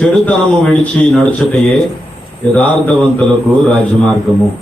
చెడుతనము విడిచి నడుచుటయే యథార్థవంతులకు రాజమార్గము.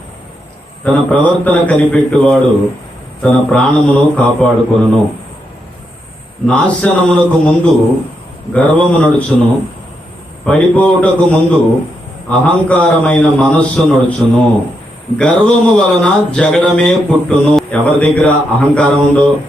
తన ప్రవర్తన కనిపెట్టువాడు తన ప్రాణమును కాపాడుకొనును. నాశనమునకు ముందు గర్వము నడుచును. పడిపోవుటకు ముందు అహంకారమైన మనస్సు నడుచును. గర్వము వలన జగడమే పుట్టును. ఎవరి దగ్గర అహంకారం ఉందో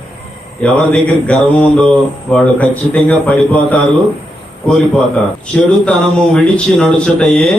ఎవరి దగ్గర గర్వం ఉందో వాళ్ళు ఖచ్చితంగా పడిపోతారు. కూలిపోతారు చెడుతనము విడిచి నడుచుటయే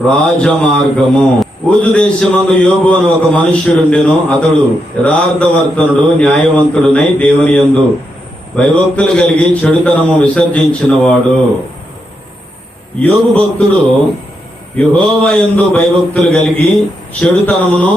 రాజమార్గము. ఊజు దేశమందు యోగు అని ఒక మనుష్యుడుండెను అతడు యథార్థవర్తనుడు న్యాయవంతుడునై దేవుని ఎందు భయభక్తులు కలిగి చెడుతనము విసర్జించిన వాడు యోగు భక్తుడు యుహోవ ఎందు భయభక్తులు కలిగి చెడుతనమును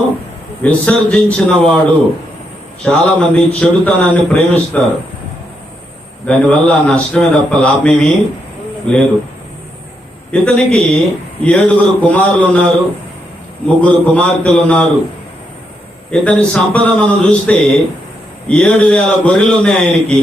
విసర్జించిన వాడు చాలా మంది చెడుతనాన్ని ప్రేమిస్తారు. దానివల్ల నష్టమే తప్ప లాభమేమీ లేదు. ఇతనికి ఏడుగురు కుమారులు ఉన్నారు ముగ్గురు కుమార్తెలు ఉన్నారు ఇతని సంపద మనం చూస్తే ఏడు వేల గొర్రెలు ఉన్నాయి ఆయనకి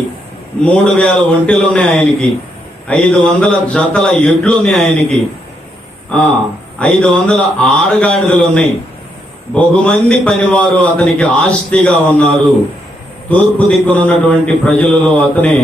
మూడు వేల ఒంటెలు ఉన్నాయి ఆయనకి ఐదు వందల జతల ఎడ్లు ఉన్నాయి ఆయనకి. ఆ ఐదు వందల ఆడగాడిదలు ఉన్నాయి బహుమంది పనివారు అతనికి ఆస్తిగా ఉన్నారు. తూర్పు దిక్కునున్నటువంటి ప్రజలలో అతనే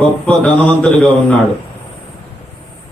గొప్ప ధనవంతుడిగా ఉన్నాడు.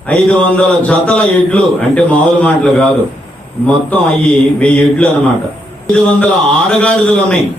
ఐదు వందల జతల ఎడ్లు అంటే మామూలు మాటలు కాదు మొత్తం అయ్యి వెయ్యి ఎడ్లు అన్నమాట. ఐదు వందల ఆడగాడిదలు ఉన్నాయి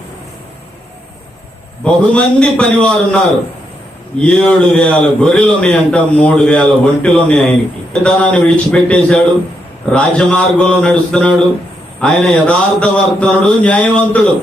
బహుమంది పనివారు ఉన్నారు. ఏడు వేల గొర్రెలు ఉన్నాయంట మూడు వేల ఒంటెలు ఉన్నాయి ఆయనకి. విధానాన్ని విడిచిపెట్టేశాడు రాజమార్గంలో నడుస్తున్నాడు. ఆయన యథార్థవర్తనుడు న్యాయవంతుడు.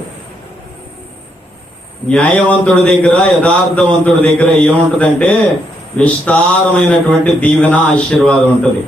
న్యాయవంతుడి దగ్గర యథార్థవంతుడి దగ్గర ఏముంటదంటే విస్తారమైనటువంటి దీవెన ఆశీర్వాదం ఉంటుంది.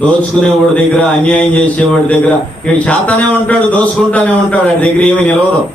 దోచుకునేవాడి దగ్గర అన్యాయం చేసేవాడి దగ్గర వీడు చేతానే ఉంటాడు దోచుకుంటానే ఉంటాడు వాడి దగ్గర ఏమీ నిలవదు.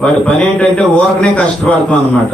వాడి పని ఏంటంటే ఊరకనే కష్టపడతాం అనమాట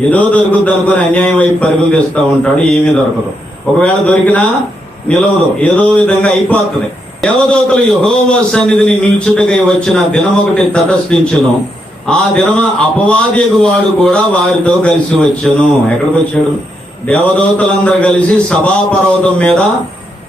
ఏదో దొరుకుద్ది అనుకుని అన్యాయం వైపు పరుగులు తీస్తూ ఉంటాడు ఏమీ దొరకదు. ఒకవేళ దొరికినా నిలవదు ఏదో విధంగా అయిపోతుంది. దేవదూతలు యహోవ సన్నిధిని నిల్చుటకై వచ్చిన దినం ఒకటి తటస్థించును. ఆ దినమ అపవాదిగు వాడు కూడా వారితో కలిసి వచ్చాను. ఎక్కడికి వచ్చాడు దేవదూతలందరూ కలిసి సభాపర్వతం మీద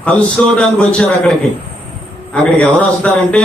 కలుసుకోవడానికి వచ్చారు అక్కడికి. అక్కడికి ఎవరు వస్తారంటే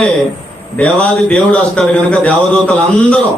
దేవాది దేవుడు వస్తాడు కనుక దేవదూతలు అందరూ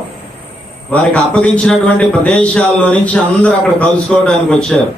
వారికి అప్పగించినటువంటి ప్రదేశాల్లో నుంచి అందరూ అక్కడ కలుసుకోవడానికి వచ్చారు.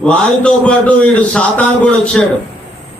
వారితో పాటు వీడు సాతాను కూడా వచ్చాడు.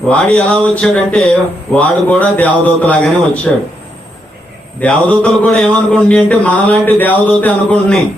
వాడు ఎలా వచ్చాడంటే వాడు కూడా దేవదూతలాగానే వచ్చాడు. దేవదూతలు కూడా ఏమనుకుంటున్నాయి అంటే మనలాంటి దేవదూత అనుకుంటున్నాయి.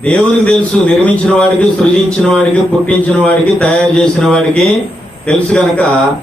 దేవునికి తెలుసు నిర్మించిన వాడికి సృజించిన వాడికి పుట్టించిన వాడికి తయారు చేసిన వాడికి తెలుసు కనుక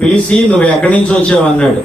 పిలిచి నువ్వు ఎక్కడి నుంచి వచ్చావు? అన్నాడు.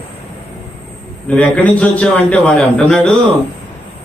నువ్వు ఎక్కడి నుంచి వచ్చావంటే వాడు అంటున్నాడు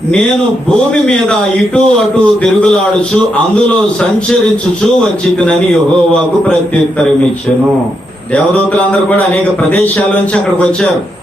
నేను భూమి మీద ఇటు అటు తిరుగులాడుచు అందులో సంచరించుచు వచ్చిందని యహోవాకు ప్రత్యుత్తరం ఇచ్చాను దేవదూతలందరూ కూడా అనేక ప్రదేశాల నుంచి అక్కడికి వచ్చారు.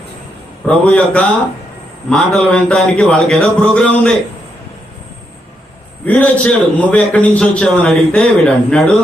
ప్రభు యొక్క మాటలు వినటానికి వాళ్ళకి ఏదో ప్రోగ్రాం ఉంది. వీడు వచ్చాడు నువ్వు ఎక్కడి నుంచి వచ్చావని అడిగితే వీడు అంటున్నాడు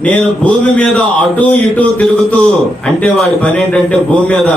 నేను భూమి మీద అటు ఇటు తిరుగుతూ అంటే వాడి పని ఏంటంటే భూమి మీద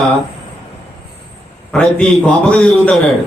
ప్రతి కోపకు తిరుగుతాడు వాడు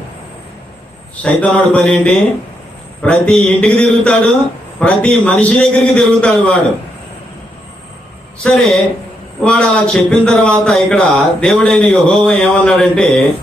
సైతానుడు పని ఏంటి? ప్రతి ఇంటికి తిరుగుతాడు ప్రతి మనిషి దగ్గరికి తిరుగుతాడు వాడు. సరే వాడు అలా చెప్పిన తర్వాత ఇక్కడ దేవుడైన యహోవా ఏమన్నాడంటే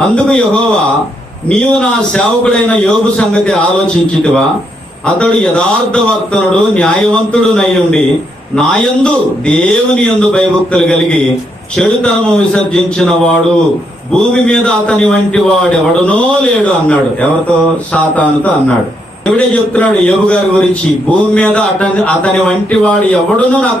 అందుకు యహోవా నీవు నా సేవకుడైన యోగు సంగతి ఆలోచించితివా? అతడు యథార్థవర్తనుడు న్యాయవంతుడు నయ్యుండి నాయందు దేవుని యందు భయభక్తులు కలిగి చెడుతనము విసర్జించిన వాడు భూమి మీద అతని వంటి వాడు ఎవడనో లేడు అన్నాడు. ఎవరితో? సాతానుతో అన్నాడు. ఎవడే చెప్తున్నాడు యోగు గారి గురించి భూమి మీద అతని అతని వంటి వాడు ఎవడునూ నాకు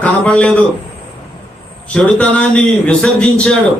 కనపడలేదు. చెడుతనాన్ని విసర్జించాడు.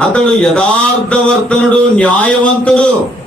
అతడు యథార్థవర్తనుడు న్యాయవంతుడు.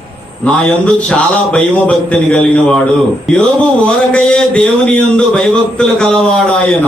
నా యందు చాలా భయము భక్తిని కలిగిన వాడు యోగు ఊరకయే దేవుని యందు భయభక్తులు కలవాడాయన.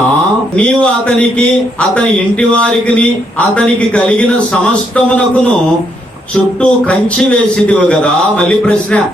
నీవు అతనికి అతని ఇంటి వారికి అతనికి కలిగిన సమస్తమునకును చుట్టూ కంచి వేసిదివు కదా మళ్ళీ ప్రశ్న.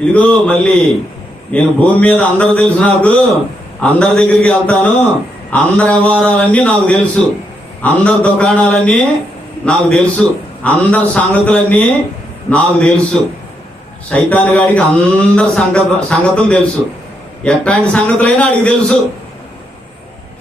ఇదిగో మళ్ళీ నేను భూమి మీద అందరు తెలుసు నాకు. అందరి దగ్గరికి వెళ్తాను. అందరి వ్యవహారాలన్నీ నాకు తెలుసు. అందరి దుకాణాలన్నీ నాకు తెలుసు. అందరి సంగతులన్నీ నాకు తెలుసు. సైతాన్ గాడికి అందరి సంగత సంగతులు తెలుసు. ఎట్లాంటి సంగతులైనా వాడికి తెలుసు.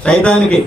సైతానికి.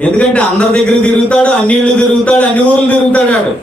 ఎందుకంటే అందరి దగ్గర తిరుగుతాడు అన్ని ఇళ్ళు తిరుగుతాడు అన్ని ఊర్లు తిరుగుతాడు వాడు.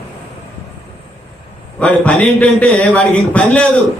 వాడి పని ఏంటంటే వాడికి ఇంక పని లేదు.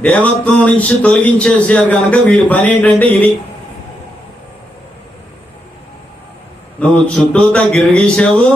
దేవత్వం నుంచి తొలగించేసారు కనుక వీడి పని ఏంటంటే ఇది. నువ్వు చుట్టూతా గిరిగీసావు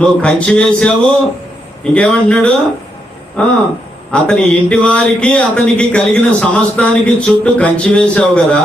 నువ్వు కంచి వేసావు. ఇంకేమంటున్నాడు? అతని ఇంటి వారికి అతనికి కలిగిన సమస్తానికి చుట్టూ కంచి వేశావు కదా.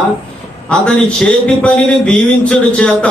అతని చేతి పనిని దీవించడు చేత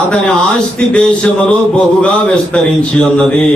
అతని ఆస్తి దేశములో బహుగా విస్తరించి ఉన్నది.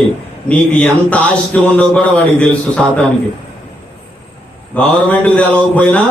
నీకు ఎంత ఆస్తి ఉందో కూడా వాడికి తెలుసు శాతానికి గవర్నమెంట్కి తెలవకపోయినా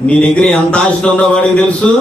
నీ దగ్గర ఎంత ఆస్తి ఉందో వాడికి తెలుసు.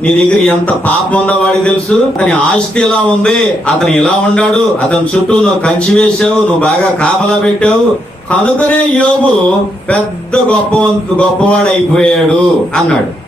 నీ దగ్గర ఎంత పాపం ఉందో వాడికి తెలుసు. అతని ఆస్తి ఎలా ఉంది? అతను ఇలా ఉన్నాడు అతని చుట్టూ నువ్వు కంచి వేసావు నువ్వు బాగా కాపలా పెట్టావు. కనుకనే యోబు పెద్ద గొప్ప గొప్పవాడు అయిపోయాడు అన్నాడు.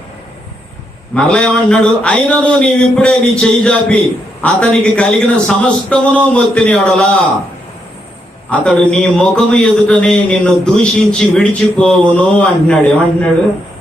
మరలా ఏమంటున్నాడు? అయినను నీవిప్పుడే నీ చెయ్యి జాపి. అతనికి కలిగిన సమస్తమును మొత్తిని అడలా అతడు నీ ముఖము ఎదుటనే నిన్ను దూషించి విడిచిపోవును అంటున్నాడు. ఏమంటున్నాడు?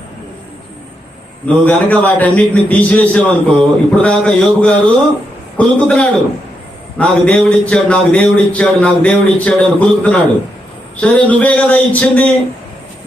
నువ్వు గనక వాటన్నిటిని తీసివేసావనుకో ఇప్పుడు దాకా యోగు గారు కులుకుతున్నాడు. నాకు దేవుడిచ్చాడు నాకు దేవుడిచ్చాడు నాకు దేవుడిచ్చాడు అని కులుకుతున్నాడు. సరే నువ్వే కదా ఇచ్చింది.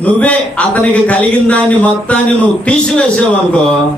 నువ్వే అతనికి కలిగిన దాన్ని మొత్తాన్ని నువ్వు తీసివేసావనుకో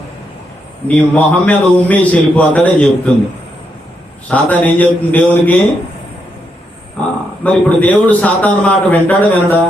నీ మొహం మీద ఉమ్మేసి వెళ్ళిపోతాడని చెప్తుంది. సాతాన్ ఏం చెప్తుంది దేవునికి? మరి ఇప్పుడు దేవుడు సాతాన్ మాట వింటాడా వినడా?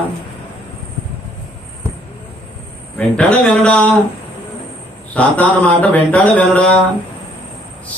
వింటాడా వినడా? సాతాను మాట వింటాడా వినడా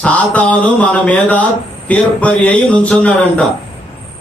సాతాను మన మీద తీర్పరి అయి నుంచున్నాడంట.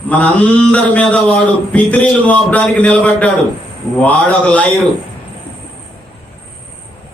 మనందరి మీద వాడు పితిరీలు మోపడానికి నిలబడ్డాడు. వాడొక లాయరు.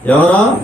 ఎవరు?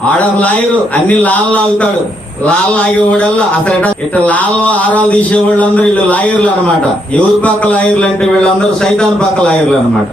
ఆడొక లాయరు. అన్ని లాల్ లాగుతాడు. లాల్ లాగేవాడల్లా అసలు ఇట్లా లాల్ ఆరాలు తీసేవాళ్ళందరూ వీళ్ళు లాయర్లు అనమాట ఎవరి పక్క లాయర్లు అంటే వీళ్ళందరూ సైతాన్ పక్క లాయర్లు అనమాట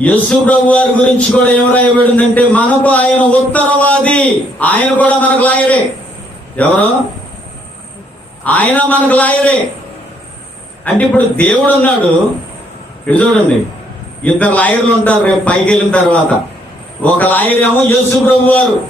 యేసు ప్రభు వారి గురించి కూడా ఏం రాయబడిందంటే మనకు ఆయన ఉత్తరవాది. ఆయన కూడా మనకు లాయరే. ఎవరు? ఆయన మనకు లాయరే. అంటే ఇప్పుడు దేవుడు ఉన్నాడు. ఇది చూడండి. ఇద్దరు లాయర్లు ఉంటారు రేపు పైకి వెళ్ళిన తర్వాత. ఒక లాయర్ ఏమో యేసు ప్రభు వారు.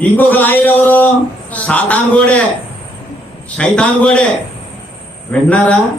ఇంకొక లాయర్ ఎవరు? సాతాన్ గోడే సైతాన్ గోడే విన్నారా?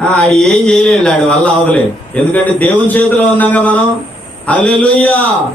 ఆడు ఏం చేయలేడు ఆడి వల్ల అవదలేదు ఎందుకంటే దేవుని చేతిలో ఉన్నాగా మనం? అల్లెలుయ్యా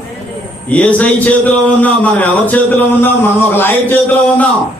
ఏ సై చేతిలో ఉన్నాం మనం ఎవరి చేతిలో ఉన్నాం? మనం ఒక లాయర్ చేతిలో ఉన్నాం.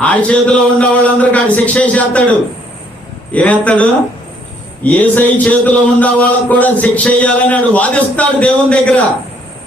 ఆడి చేతిలో ఉన్న వాళ్ళందరికీ ఆడి శిక్ష చేస్తాడు ఏమేస్తాడు? ఏ సై చేతిలో ఉన్న వాళ్ళకు కూడా శిక్ష వేయాలని ఆడు వాదిస్తాడు దేవుని దగ్గర.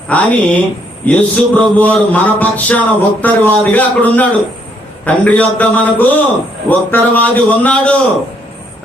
కానీ యేసు ప్రభు వారు మన పక్షాన ఉత్తరవాదిగా అక్కడ ఉన్నాడు. తండ్రి యొక్క మనకు ఉత్తరవాది ఉన్నాడు.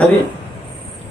అది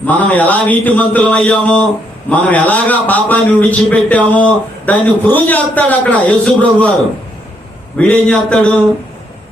మనం ఎలా నీతిమంతులం అయ్యామో మనం ఎలాగా పాపాన్ని విడిచిపెట్టామో దాన్ని ప్రూవ్ చేస్తాడు అక్కడ యేసు ప్రభు వారు వీడేం చేస్తాడు?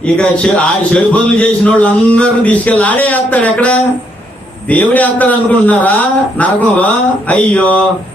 ఇక ఆడి చెడు పనులు చేసిన వాళ్ళందరిని తీసుకెళ్ళి ఆడే వేస్తాడు ఎక్కడ? దేవుడే వేస్తాడు అనుకుంటున్నారా? నరకంలో? అయ్యో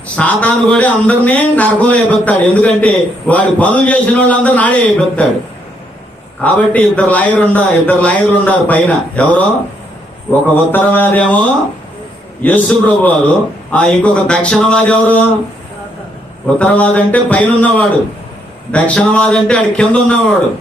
సాతాను కూడా అందరినీ నరకంలో అయిపోతాడు ఎందుకంటే వాడు పనులు చేసిన వాళ్ళందరూ ఆడే అయిపోతాడు కాబట్టి ఇద్దరు లాయర్ ఉండ ఇద్దరు లాయర్లు ఉన్నారు పైన. ఎవరు? ఒక ఉత్తరవాది ఏమో యేసు ప్రభు వారు ఆ ఇంకొక దక్షిణవాది ఎవరు? ఉత్తరవాది అంటే పైన ఉన్నవాడు దక్షిణవాది అంటే ఆడి కింద ఉన్నవాడు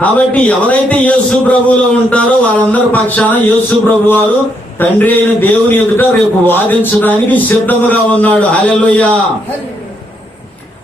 కాబట్టి ఎవరైతే యేసు ప్రభువులో ఉంటారో వాళ్ళందరి పక్షాన యేసు ప్రభు వారు తండ్రి అయిన దేవుని ఎదుట రేపు వాదించడానికి సిద్ధముగా ఉన్నాడు. హల్లెలూయా.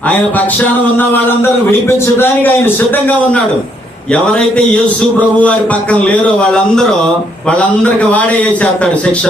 ఆయన పక్షాన ఉన్న వాళ్ళందరూ విడిపించడానికి ఆయన సిద్ధంగా ఉన్నాడు. ఎవరైతే యేసు ప్రభు వారి పక్కన లేరో వాళ్ళందరూ వాళ్ళందరికి వాడే చేస్తాడు శిక్ష?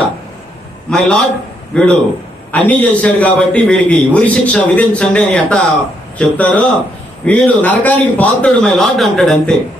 మై లాడ్ వీడు అన్ని చేశాడు కాబట్టి వీడికి ఉరి శిక్ష విధించండి అని ఎట్టా చెప్తారో వీడు నరకానికి పోతాడు మై లాడ్ అంటాడు అంతే.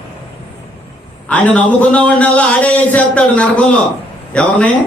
ఆయన నమ్ముకున్న వాడినల్లా ఆడే వేసేస్తాడు నరకంలో? ఎవరిని?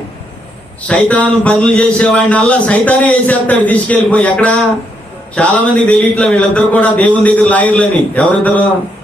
సైతాను పనులు చేసేవాడినల్లా సైతానే వేసేస్తాడు తీసుకెళ్ళిపోయి ఎక్కడ? చాలా మంది తెలియట్లే వీళ్ళిద్దరు కూడా దేవుని దగ్గర లాయర్లని. ఎవరిద్దరు?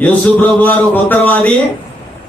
యేసు ప్రభు వారు ఒక ఉత్తరవాది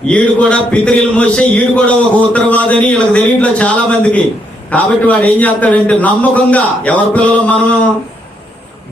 ఈడు కూడా పితరిలు మోసే ఈడు కూడా ఒక ఉత్తరవాది అని వీళ్ళకి తెలియట్లో చాలా మందికి. కాబట్టి వాడు ఏం చేస్తాడంటే నమ్మకంగా ఎవరి పిల్లలు మనం?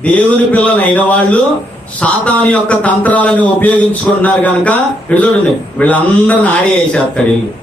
దేవుని పిల్లలైన వాళ్ళు సాతాను యొక్క తంత్రాలను ఉపయోగించుకుంటున్నారు కనుక చూడండి వీళ్ళందరిని ఆడే వేసేస్తాడు వీళ్ళు.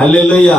అల్లెలుయ్య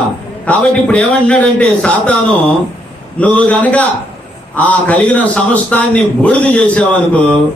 కాబట్టి ఇప్పుడు ఏమంటున్నాడంటే సాతాను నువ్వు గనక ఆ కలిగిన సమస్తాన్ని బూడిద చేసావనుకో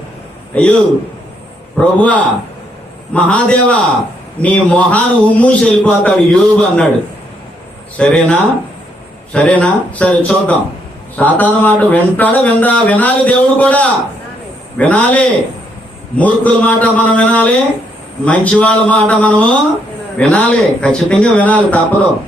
అయ్యో ప్రభువా మహాదేవా నీ మొహాను ఉమ్మూసి వెళ్ళిపోతాడు యోగు అన్నాడు. సరేనా? సరేనా? సరే చూద్దాం. సాతాను మాట వింటాడు వినరా? వినాలి దేవుడు కూడా. వినాలి. మూర్ఖుల మాట మనం వినాలి. మంచి వాళ్ళ మాట మనము వినాలి. ఖచ్చితంగా వినాలి తప్పదు.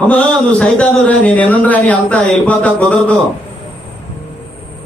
అమ్మా నువ్వు సైతాను రా నేను వినను రా అని అంతా వెళ్ళిపోతా కుదరదు.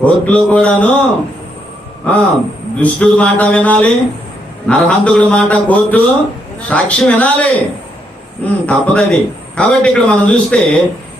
కోర్టులో కూడాను దుష్టుడు మాట వినాలి నరహంతకుడి మాట కోర్టు సాక్షి వినాలి. తప్పదది కాబట్టి ఇక్కడ మనం చూస్తే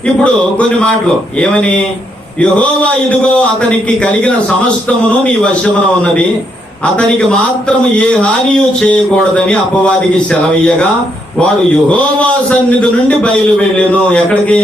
ఇప్పుడు కొన్ని మాటలు. ఏమని? యహోవా ఇదిగో అతనికి కలిగిన సమస్తమును నీ వశమున ఉన్నది. అతనికి మాత్రం ఏ హానియు చేయకూడదని అపవాదికి సెలవీయగా వాడు యుహోవా సన్నిధి నుండి బయలు వెళ్ళాను ఎక్కడికి?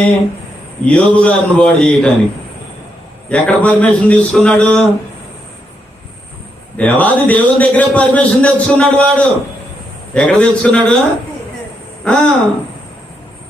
యోగు గారిని వాడు చేయటానికి. ఎక్కడ పర్మిషన్ తీసుకున్నాడు? దేవాది దేవుని దగ్గరే పర్మిషన్ తెచ్చుకున్నాడు వాడు. ఎక్కడ తెచ్చుకున్నాడు?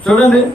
చూడండి.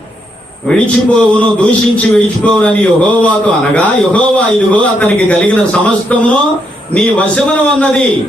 విడిచిపోవును దూషించి విడిచిపోవునని యహోవాతో అనగా యహోవా ఇదిగో అతనికి కలిగిన సమస్తమును నీ వశమున ఉన్నది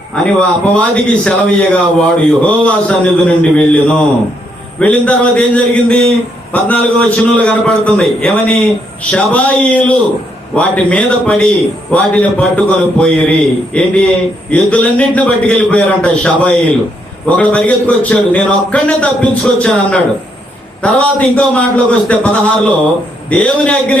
అని అపవాదికి సెలవీయగా వాడు యహోవా సన్నిధి నుండి వెళ్ళెను. వెళ్ళిన తర్వాత ఏం జరిగింది? పద్నాలుగో వచనంలో కనపడుతుంది. ఏమని? షబాయిలు వాటి మీద పడి వాటిని పట్టుకొని పోయిరి. ఏంటి? ఎద్దులన్నింటిని పట్టుకెళ్ళిపోయారంట షబాయిలు. ఒకడు పరిగెత్తుకొచ్చాడు నేను ఒక్కడనే తప్పించుకొచ్చాను అన్నాడు. తర్వాత ఇంకో మాటలోకి వస్తే పదహారులో దేవుని అగ్ని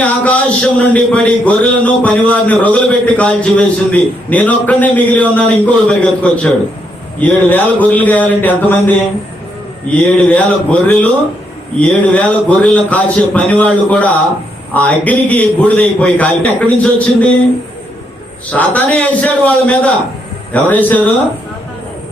ఆకాశం నుండి పడి గొర్రెలను పనివారిని రొగులు పెట్టి కాల్చివేసింది నేను ఒక్కడనే మిగిలి ఉన్నాను ఇంకోడు పరిగెత్తుకొచ్చాడు. ఏడు వేల గొర్రెలు కాయాలంటే ఎంతమంది? ఏడు వేల గొర్రెలు ఏడు వేల గొర్రెలను కాల్చే పనివాళ్ళు కూడా ఆ అగ్నికి బూడిదైపోయి కాలి ఎక్కడి నుంచి వచ్చింది? సాతానే వేసాడు వాళ్ళ మీద. ఎవరు వేశారు?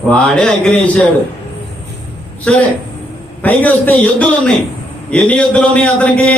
వాడే అగ్ని వేసాడు సరే పైకి వస్తే ఎద్దులు ఉన్నాయి. ఎన్ని ఎద్దులు ఉన్నాయి అతనికి?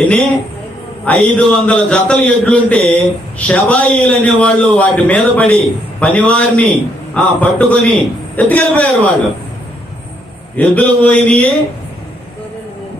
ఎన్ని? ఐదు వందల జతలు ఎడ్లుంటే షబాయిలు అనే వాళ్ళు వాటి మీద పడి పనివారిని ఆ పట్టుకొని ఎత్తుకెళ్ళిపోయారు వాళ్ళు. ఎద్దులు పోయినాయి?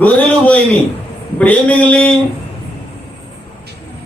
గొర్రెలు పోయినాయి. ఇప్పుడు ఏం మిగిలి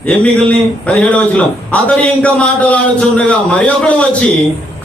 ఏం మిగిలిని పదిహేడు వచ్చిన అతడు ఇంకా మాట్లాడుచుండగా మరి ఒకడు వచ్చి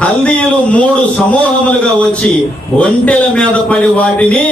కల్దీలు మూడు సమూహములుగా వచ్చి ఒంటెల మీద పడి వాటిని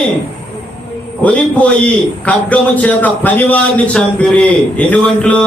కొలిపోయి ఖడ్గము చేత పనివారిని చంపిరి. ఎన్ని ఒంట్లు?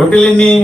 ఒంటెలెన్ని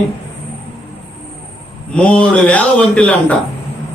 మూడు వేల ఒంటెలు అంట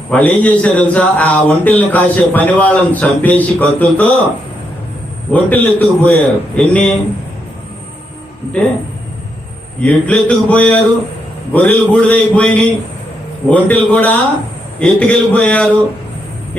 వాళ్ళు ఏం చేశారు తెలుసా? ఆ ఒంటెల్ని కాసే పని వాళ్ళని చంపేసి కత్తులతో ఒంటెలు ఎత్తుకుపోయారు ఎన్ని? అంటే ఎడ్లు ఎత్తుకుపోయారు గొర్రెలు బూడిదైపోయినాయి ఒంటెలు కూడా ఎత్తుకెళ్ళిపోయారు.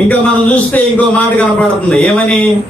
ఇంకా మనం చూస్తే ఇంకో మాట కనపడుతుంది. ఏమని?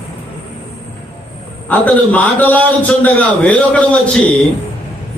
అతడు మాటలాడుచుండగా వేరొకడు వచ్చి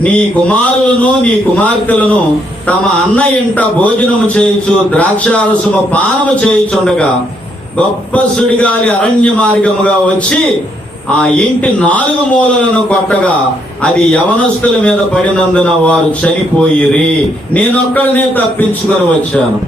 నీ కుమారులను నీ కుమార్తెలను తమ అన్న ఇంట భోజనము చేయుచు ద్రాక్షారసము పానము చేయుచుండగా గొప్ప సుడిగాలి అరణ్య మార్గముగా వచ్చి ఆ ఇంటి నాలుగు మూలలను కొట్టగా అది యవనస్తుల మీద పడినందున వారు చనిపోయిరి. నేనొక్కడనే తప్పించుకొని వచ్చాను.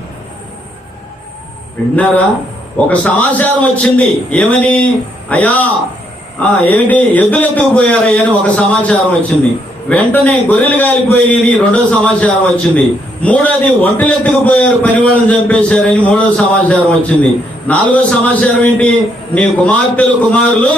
విన్నారా? ఒక సమాచారం వచ్చింది. ఏమని? అయ్యా ఏమిటి? ఎద్దులు ఎత్తుకుపోయారయ్యా అని ఒక సమాచారం వచ్చింది. వెంటనే గొర్రెలు కాలిపోయి రెండో సమాచారం వచ్చింది. మూడోది ఒంటలు ఎత్తుకుపోయారు పని వాళ్ళని చంపేశారని మూడో సమాచారం వచ్చింది. నాలుగో సమాచారం ఏంటి? నీ కుమార్తెలు కుమారులు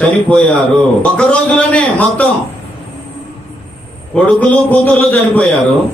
చనిపోయారు. ఒక రోజులోనే మొత్తం కొడుకులు కూతుర్లు చనిపోయారు.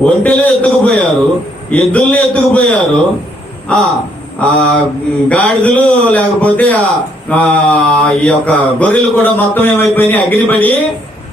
ఒంటెలు ఎత్తుకుపోయారు ఎద్దుల్ని ఎత్తుకుపోయారు. ఆ గాడిదలు లేకపోతే ఈ యొక్క గొర్రెలు కూడా మొత్తం ఏమైపోయినాయి? అగ్నిపడి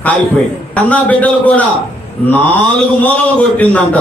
కాలిపోయింది. కన్నా బిడ్డలు కూడా నాలుగు మూలలు కొట్టిందంట.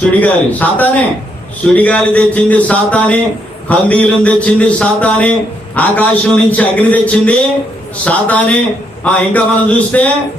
సుడిగాలి సాతానే. సుడిగాలి తెచ్చింది సాతానే కల్దీలను తెచ్చింది సాతానే ఆకాశం నుంచి అగ్ని తెచ్చింది సాతానే. ఆ ఇంకా మనం చూస్తే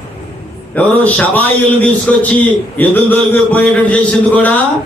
ఎవరో షబాయిలు తీసుకొచ్చి ఎదురు దొరికిపోయేటట్టు చేసింది కూడా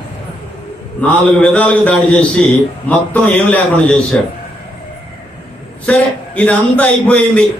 నాలుగు విధాలుగా దాడి చేసి మొత్తం ఏం లేకుండా చేశాడు. సరే ఇదంతా అయిపోయింది.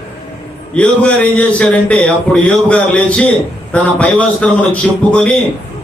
యోబు గారు ఏం చేశారంటే అప్పుడు యోబు గారు లేచి తన పైవస్త్రమును చింపుకొని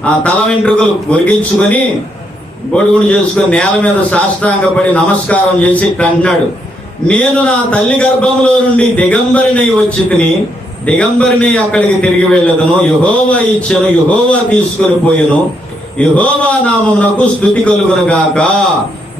ఆ తల వెంట్రుకలు ఒరిగించుకొని గొడుగుడు చేసుకొని నేల మీద సాష్టాంగపడి నమస్కారం చేసి అంటున్నాడు. నేను నా తల్లి గర్భంలో నుండి దిగంబరినై వచ్చి తిని దిగంబరినై అక్కడికి తిరిగి వెళ్ళదను. యుహోవా ఇచ్చను యుహోవా తీసుకొని పోయాను. యుహోవా నామమునకు స్థుతి కలుగును గాక.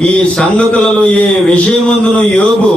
ఈ సంగతులలో ఏ విషయమందును యోగు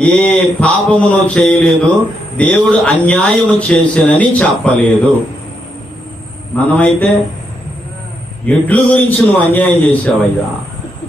ఏ పాపమును చేయలేదు దేవుడు అన్యాయము చేసినని చెప్పలేదు. మనమైతే ఎడ్ల గురించి నువ్వు అన్యాయం చేశావయ్యా.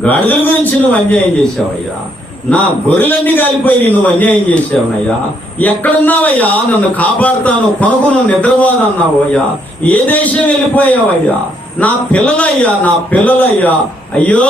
గాడిదల గురించి నువ్వు అన్యాయం చేశావయ్యా. నా గొర్రెలన్నీ కాలిపోయి నువ్వు అన్యాయం చేసావునయ్యా ఎక్కడున్నావయ్యా? నన్ను కాపాడుతాను కొనుక్కును నిద్రపోదన్నావు అయ్యా ఏ దేశం వెళ్ళిపోయావయ్యా? నా పిల్లలయ్యా నా పిల్లలయ్యా. అయ్యో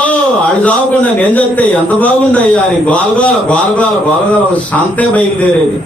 ఆడు చావకుండా నేను చెప్తే ఎంత బాగుందయ్యా అని గోలగోల గోలగోల గోలగోల సంతే బయలుదేరేది.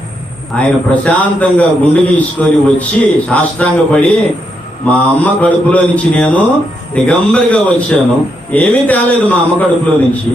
ఆయన ప్రశాంతంగా గుండు తీసుకొని వచ్చి సాష్టాంగపడి మా అమ్మ కడుపులో నుంచి నేను దిగంబరిగా వచ్చాను. ఏమీ తేలేదు మా అమ్మ కడుపులో నుంచి.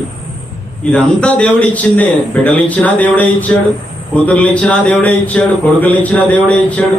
ఇదంతా దేవుడిచ్చిందే. బిడ్డలు ఇచ్చినా దేవుడే ఇచ్చాడు. కూతుర్లు ఇచ్చినా దేవుడే ఇచ్చాడు. కొడుకులు ఇచ్చినా దేవుడే ఇచ్చాడు.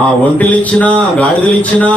ఆ ఒంటిలు ఇచ్చినా గాడిదలు ఇచ్చినా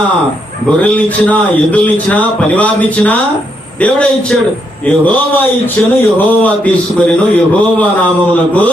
గొర్రెలు ఇచ్చినా ఎద్దులు ఇచ్చినా పనివారిని ఇచ్చినా దేవుడే ఇచ్చాడు. యహోవా ఇచ్చాను యహోవా తీసుకొనిను యహోవా నామమునకు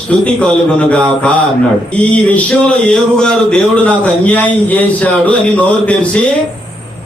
స్థుతి కలుగునుగాక అన్నాడు. ఈ విషయంలో ఏబు గారు దేవుడు నాకు అన్యాయం చేశాడు అని నోరు తెరిచి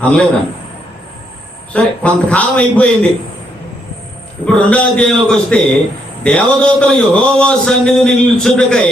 అనలేదండి సరే కొంతకాలం అయిపోయింది. ఇప్పుడు రెండో అధ్యాయంలోకి వస్తే దేవదూతలు యహోవా సన్నిధి నిలుచుటకై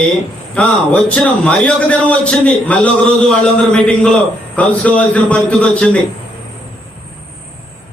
వచ్చిన మరి ఒక దినం వచ్చింది. మళ్ళీ ఒక రోజు వాళ్ళందరూ మీటింగ్లో కలుసుకోవాల్సిన పరిస్థితి వచ్చింది.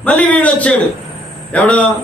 మళ్ళీ వీడు వచ్చాడు ఎవడో?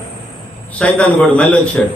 సైతాన్ కూడా మళ్ళీ వచ్చాడు.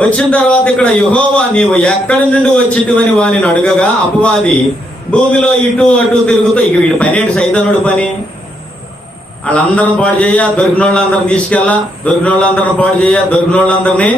వచ్చిన తర్వాత ఇక్కడ యుహోవా నీవు ఎక్కడి నుండి వచ్చిటివని వానిని అడగగా అపవాది భూమిలో ఇటు అటు తిరుగుతూ ఇక వీడి పని ఏంటి సైతానుడు పని? వాళ్ళందరం పాడు చేయ దొరికిన వాళ్ళందరిని తీసుకెళ్ళా దొరికిన వాళ్ళందరం పాడు చేయ దొరికిన వాళ్ళందరినీ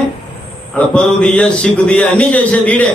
వాళ్ళ పరువు తీయ సిగ్గు తీయ అన్ని చేసేది వీడే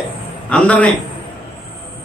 అందరినీ.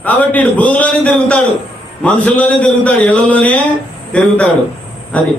కాబట్టి భూమిలోనే తిరుగుతాడు మనుషుల్లోనే తిరుగుతాడు ఇళ్ళలోనే తిరుగుతాడు. అది.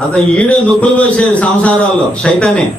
అతను ఈడే నొప్పులు పోసేది సంసారాల్లో సైతానే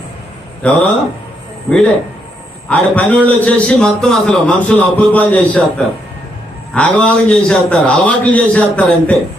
ఎవరో? వీడే. ఆడ పని వాళ్ళు వచ్చేసి మొత్తం అసలు మనుషులు అప్పుల పాలు చేసేస్తారు. ఆగవాగం చేసేస్తారు అలవాట్లు చేసేస్తారు అంతే.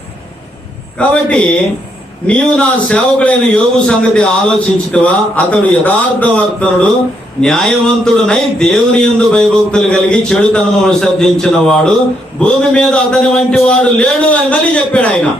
కాబట్టి నీవు నా సేవకుడైన యోగు సంగతి ఆలోచించుటవా? అతడు యథార్థవర్తనుడు న్యాయవంతుడునై దేవుని యందు భయభక్తులు కలిగి చెడుతనము విసర్జించిన వాడు భూమి మీద అతని వంటి వాడు లేడు అని చెప్పాడు ఆయన.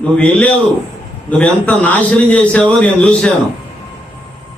నువ్వు వెళ్ళావు నువ్వెంత నాశనం చేశావో నేను చూశాను.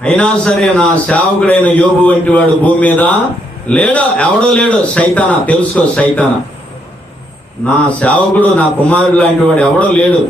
అయినా సరే నా సేవకుడైన యోబు వంటి వాడు భూమి మీద లేడో? ఎవడో లేడో. సైతాన? తెలుసుకో సైతాన. నా సేవకుడు నా కుమారుడు లాంటి వాడు ఎవడో లేడు.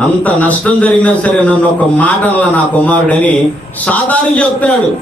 అంత నష్టం జరిగినా సరే నన్ను ఒక మాటలా నా కుమారుడని సాధారణ చెప్తున్నాడు.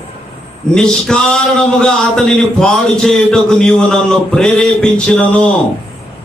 నిష్కారణముగా అతనిని పాడు చేయుటకు నీవు నన్ను ప్రేరేపించినను.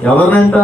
ఎవరినంట?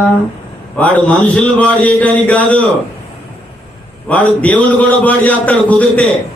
వాడు మనుషులను పాడు చేయటానికి కాదు. వాడు దేవుడు కూడా పాడు చేస్తాడు కుదిరితే.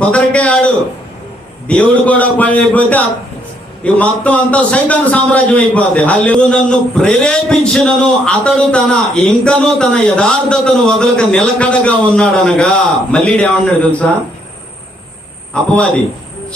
కుదరకే ఆడు. దేవుడు కూడా పాడైపోతే ఇవి మొత్తం అంతా సైతాన్ సామ్రాజ్యం అయిపోద్ది. హల్లు నన్ను ప్రేరేపించినను అతడు తన ఇంకను తన యథార్థతను వదలక నిలకడగా ఉన్నాడనగా. మళ్ళీ ఏమన్నాడు తెలుసా? అపవాది.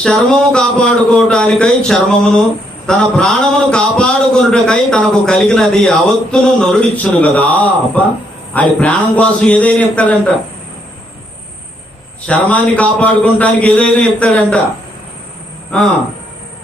చర్మము కాపాడుకోవటానికై చర్మమును తన ప్రాణమును కాపాడుకొనుటకై తనకు కలిగినది అవత్తును నరుడిచ్చును కదా. అప్ప ఆయన ప్రాణం కోసం ఏదైనా చెప్తాడంట. చర్మాన్ని కాపాడుకోవటానికి ఏదైనా చెప్తాడంట. ఆ,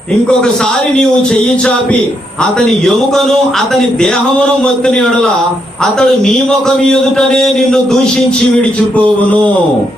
ఇంకొకసారి నీవు చెయ్యి చాపి అతని ఎముకను అతని దేహమును మత్తుని ఎడల అతడు నీ ముఖం ఎదుటనే నిన్ను దూషించి విడిచిపోవును.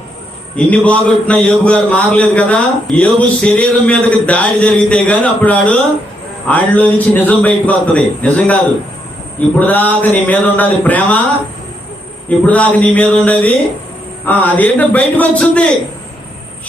ఇన్ని బాగొట్టిన యోబు గారు మారలేదు కదా? యోబు శరీరం మీదకి దాడి జరిగితే గాని అప్పుడు ఆడు ఆయనలో నుంచి నిజం బయటకు వస్తుంది. నిజం కాదు. ఇప్పుడు దాకా నీ మీద ఉండాలి ప్రేమ. ఇప్పుడు దాకా నీ మీద ఉండేది అదేంటో బయటకు వచ్చింది.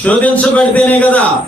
శోధించబడితేనే కదా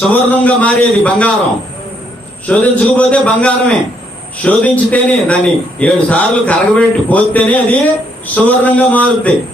సువర్ణంగా మారేది బంగారం. శోధించకపోతే బంగారమే. శోధించితేనే దాన్ని ఏడు సార్లు కరగబెట్టి పోతేనే అది సువర్ణంగా మారుద్ది.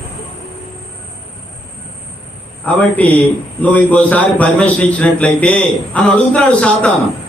కాబట్టి నువ్వు ఇంకోసారి పర్మిషన్ ఇచ్చినట్లయితే అని అడుగుతున్నాడు సాతాను.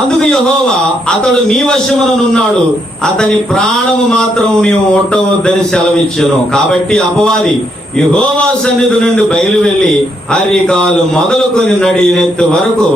అందుకు యహోవా అతడు నీ వశముననున్నాడు. అతని ప్రాణము మాత్రం నీవు ముట్టవద్దని సెలవిచ్చాను. కాబట్టి అపవాది యహోవా సన్నిధి నుండి బయలు వెళ్ళి అరికాలు మొదలుకొని నడినెత్తు వరకు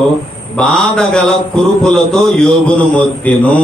బాధగల కురుపులతో యోగును మొత్తిను.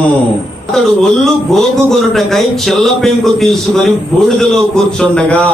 అతడు ఒళ్ళు గోకుకొనుటకై చిల్ల పెంకు తీసుకొని బూడిదలో కూర్చుండగా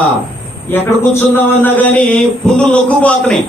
ఎక్కడ కూర్చుందామన్నా కానీ పుండులు నొక్కుపోతున్నాయి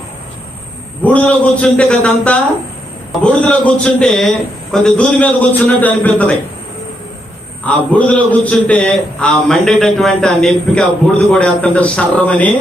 బూడిదలో కూర్చుంటే కదంతా బూడిదలో కూర్చుంటే కొద్ది దూది మీద కూర్చున్నట్టు అనిపిస్తుంది. ఆ బూడిదలో కూర్చుంటే ఆ మండేటటువంటి ఆ నొప్పికి ఆ బూడిద కూడా వేస్తుంటే సర్రమని.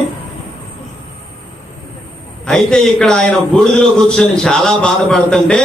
అయితే ఇక్కడ ఆయన బూడిదలో కూర్చొని చాలా బాధపడుతుంటే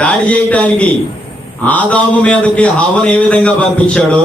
దాడి చేయటానికి ఆదాము మీదకి హవన్ ఏ విధంగా పంపించాడు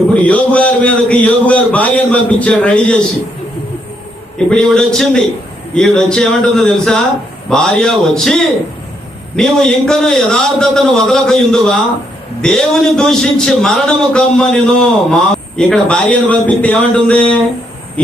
ఇప్పుడు యోగు గారి మీదకి యోగు గారు భార్యను పంపించాడు రెడీ చేసి. ఇప్పుడు ఈవిడ వచ్చింది. ఈవిడ వచ్చి ఏమంటుందో తెలుసా? భార్య వచ్చి నీవు ఇంకనూ యథార్థతను వదలక ఇందువా దేవుని దూషించి మరణము కమ్మనిను. మా ఇక్కడ భార్యను పంపిస్తే ఏమంటుంది?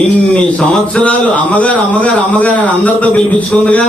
ఇన్ని సంవత్సరాలు అమ్మగారు అమ్మగారు అమ్మగారు అని అందరితో పిలిపించుకుందిగా.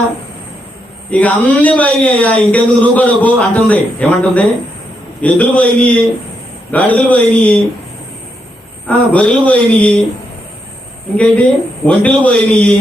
ఇక అన్ని పోయినాయ్యా ఇంకెందుకు నువ్వు కూడా పో అంటుంది. ఏమంటుంది? ఎద్దులు పోయినాయి గాడిదలు పోయినాయి గొర్రెలు పోయినాయి ఇంకేంటి? ఒంటిలు పోయినాయి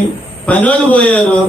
పనివాళ్ళు పోయారు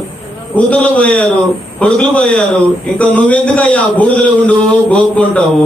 కూతుర్లు పోయారు కొడుకులు పోయారు. ఇంకా నువ్వెందుకయ్యా బూడిదలో ఉండు గోక్కుంటావు?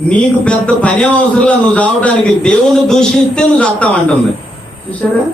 నీకు పెద్ద పని అవసరంలా నువ్వు చావటానికి దేవుణ్ణి దూషిస్తే నువ్వు చేస్తావంటుంది చూసారా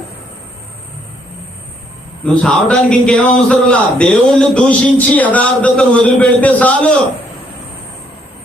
నువ్వు చావటానికి ఇంకేం అవసరంలా దేవుణ్ణి దూషించి యథార్థతను వదిలిపెడితే చాలు.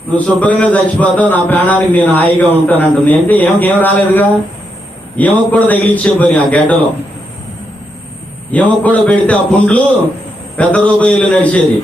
నువ్వు శుభ్రంగా చచ్చిపోతావు నా ప్రాణానికి నేను హాయిగా ఉంటానంటుంది. అంటే ఏమకి ఏం రాలేదుగా? ఏమకు కూడా తగిలిచ్చే పని ఆ గడ్డలో? ఏమకు కూడా పెడితే ఆ పుండ్లు పెద్ద రూపాయలు నడిచేది.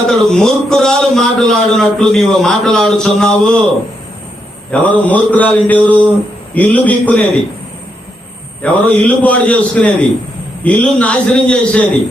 అతడు మూర్ఖురాలు మాటలాడునట్లు నీవు మాటలాడుచున్నావు. ఎవరు మూర్ఖురాలు అంటే ఎవరు? ఇల్లు బిక్కునేది. ఎవరో ఇల్లు పాడు చేసుకునేది. ఇల్లు నాశనం చేసేది.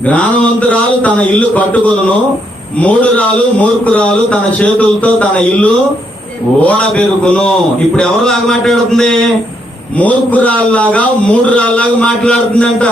జ్ఞానవంతురాలు తన ఇల్లు కట్టుకొను మూడురాలు మూర్ఖురాలు తన చేతులతో తన ఇల్లు ఓడబెరుకును. ఇప్పుడు ఎవరిలాగా మాట్లాడుతుంది? మూర్ఖురాల్లాగా మూడు రాళ్ళలాగా మాట్లాడుతుందంట.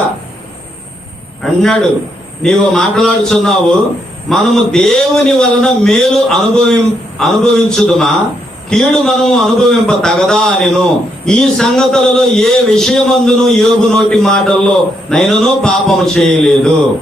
అన్నాడు. నీవు మాట్లాడుచున్నావు మనము దేవుని వలన మేలు అనుభవి అనుభవించుదుమా? కీడు మనము అనుభవింప తగదా అనిను. ఈ సంగతులలో ఏ విషయమందును యోగు నోటి మాటల్లో నైనను పాపము చేయలేదు.